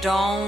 Don't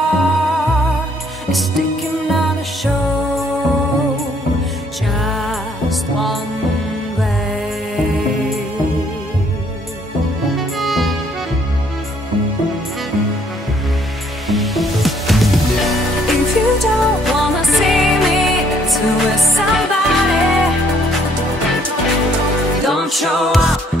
show up.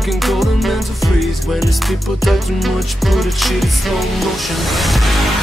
looking cold and mental freeze. When these people talk too much, put a cheat in slow motion.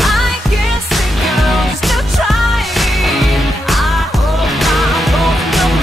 I can't stick around, still trying. I hope I hope you're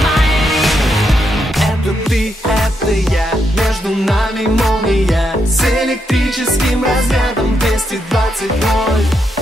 Это ты, это я, между нами молния С электрическим разрядом 220 вольт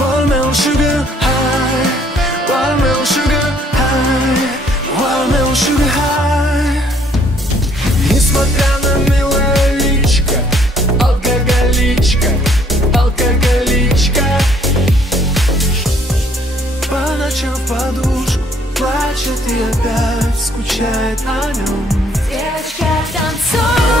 подушку Плачет и опять скучает о нем Девочка, танцуй!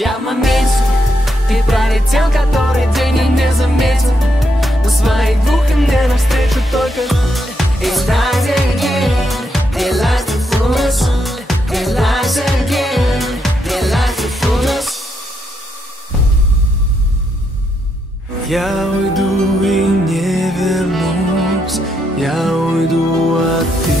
Ja ujdu i nie vernos Ja ujdu, a ty.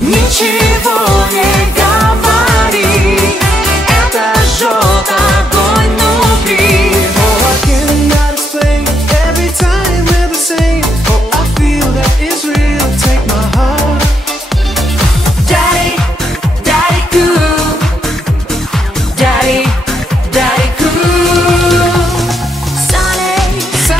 Ничего не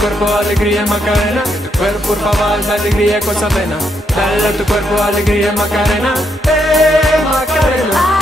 cuerpo alegría Macarena, tu cuerpo por favor alegría cosa pena. Dale a tu cuerpo alegría Macarena, eh Macarena.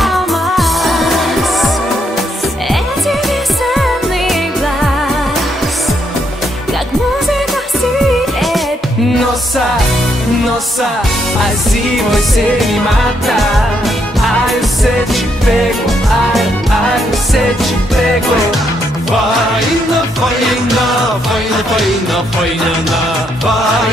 Nossa, nossa, assim você me mata. Ai, eu sei.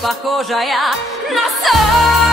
похожая на сон.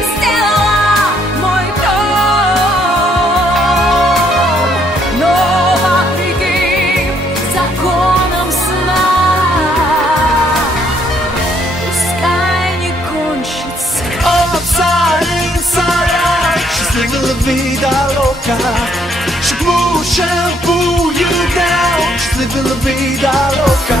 It la vida loca.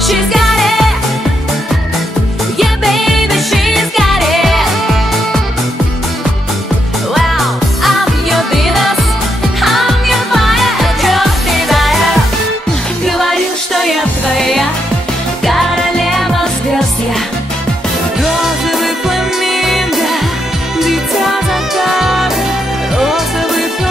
She's got